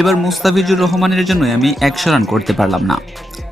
এবার মুস্তাফিজুর রহমানের জন্য আমি একশো রান করতে পারলাম না।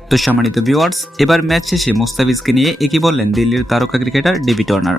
তো সম্মানিত ভিউয়ার্স এবার ম্যাচ শেষে মুস্তাফিজকে নিয়ে একই বললেন দিল্লির তারকা cricketer Davy Turner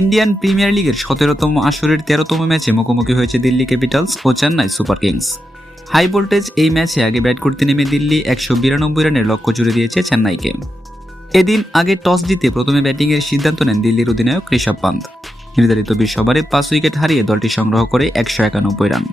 Indian premier লিগের সতেরোতম আসরের তেরোতম ম্যাচে মুখোমুখি হয়েছে দিল্লি ক্যাপিটালস ও Chennai super kings. High voltage এই ম্যাচে আগে ব্যাট করতে নেমে দিল্লি একশো বিরানব্বই রানের লক্ষ্য জুড়ে দিয়েছে চেন্নাইকে। এদিন আগে টস জিতে প্রথমে ব্যাটিংয়ের সিদ্ধান্ত নেন দিল্লির অধিনায়ক ঋষভ পান্ত। নির্ধারিত বিশ ওভারে পাঁচ উইকেট হারিয়ে দলটি সংগ্রহ করে একশো একানব্বই রান।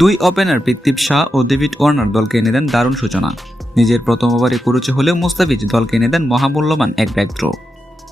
দুই ওপেনার পৃথ্বীপ শাহ ও ডেভিড ওয়ার্নার দলকে এনে দেন দারুণ সূচনা। নিজের প্রথম ওভারে কুরুচে হলেও মুস্তাফিজ দলকে এনে দেন মহামূল্যবান এক ব্যাক থ্রো।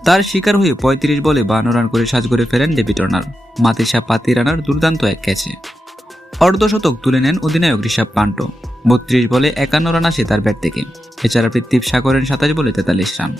তার শিকার হয়ে পঁয়ত্রিশ বলে বান্ন রান করে সাজ করে ফেরেন ডেভিড ওয়ার্নার। মাতিসা পাতি রানার দুর্দান্ত এক ক্যাচে। অর্ধশতক তুলে নেন অধিনায়ক ঋষভ পান্ট। বত্রিশ বলে একান্ন রান আসে তার ব্যাট থেকে। এছাড়া পৃথ্বীপ শাহ করেন সাতাশ বলে তেতাল্লিশ রান।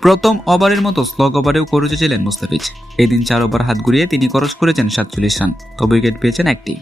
প্রথম ওভারের মতো স্লগ ওভারেও করুচে ছিলেন মুস্তাফিজ। এদিন চার ওভার হাত ঘুরিয়ে তিনি খরচ করেছেন সাতচল্লিশ রান। তবে উইকেট পেয়েছেন একটি।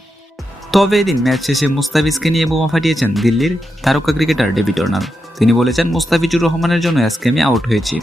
তবে এদিন ম্যাচ শেষে মুস্তাফিজকে নিয়ে বোমা ফাটিয়েছেন দিল্লির তারকা ক্রিকেটার ডেভিড ওর্নাল। তিনি বলেছেন, মুস্তাফিজুর রহমানের জন্য আজকে আমি আউট হয়েছি।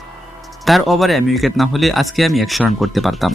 তার ওভারে আমি উইকেট না হলে আজকে আমি একশো রান করতে পারতাম।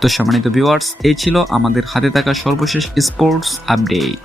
তো সম্মানিত ভিউয়ার্স এই ছিল আমাদের হাতে থাকা সর্বশেষ স্পোর্টস আপডেট